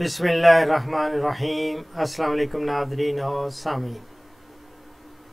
بسم اللہ الرحمن الرحیم۔ السلام علیکم ناظرین اور سامعین۔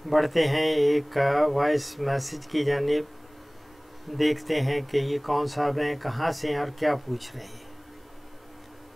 بڑھتے ہیں ایک وائس میسج کی جانب۔ دیکھتے ہیں کہ یہ کون صاحب ہیں کہاں سے ہیں اور کیا پوچھ رہے ہیں۔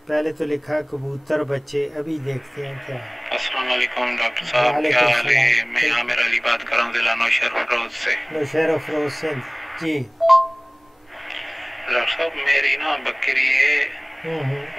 پہلے تو لکھا کبوتر بچے ابھی دیکھتے ہیں کیا السلام علیکم ڈاکٹر صاحب کیا حال ہے۔ میں عامر علی بات کر رہا ہوں ضلع نوشہر فروز سے۔ نوشہر افروز سندھ جی۔ ڈاکٹر صاحب میری نا بکری ہے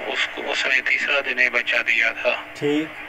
اس کو اس نے تیسرا دن بچہ دیا تھا۔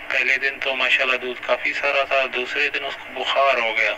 پہلے دن تو ماشاءاللہ دودھ کافی سارا تھا دوسرے دن اس کو بخار ہو گیا۔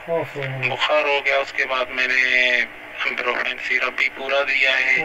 بخار ہو گیا اس کے بعد میں نے بروفین سیرپ بھی پورا دیا ہے۔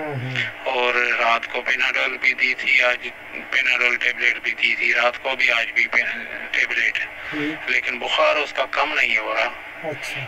اور رات کو پیناڈول بھی دی تھی آج پیناڈول ٹیبلیٹ بھی دی تھی۔ رات کو بھی آج بھی ٹیبلیٹ۔ لیکن بخار اس کا کم نہیں ہو رہا۔ اچھا۔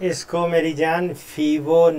اس کو میری جان فیوو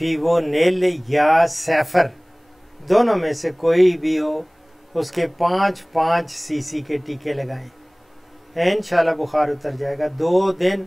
نیل فیوو نیل یا سیفر۔ دونوں میں سے کوئی بھی ہو، اس کے پانچ پانچ سی سی کے ٹیکے لگائیں۔ انشاءاللہ بخار اتر جائے گا۔ دو دن،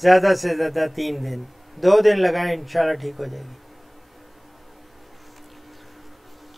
زیادہ سے زیادہ تین دن۔ دو دن لگائیں، انشاءاللہ ٹھیک ہو جائے گی۔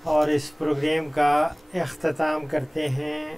اور اس پروگرام کا اختتام کرتے ہیں۔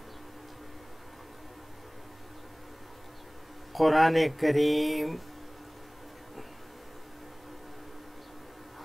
قرآن کریم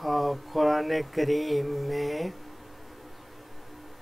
اور قرآن کریم میں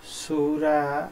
سورہ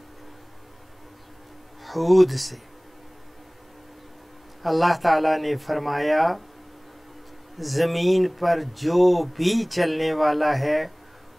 حود سے اللہ تعالیٰ نے فرمایا، زمین پر جو بھی چلنے والا ہے،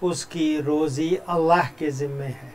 اس کی روزی اللہ کے ذمے ہے۔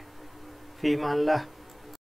فی مان اللہ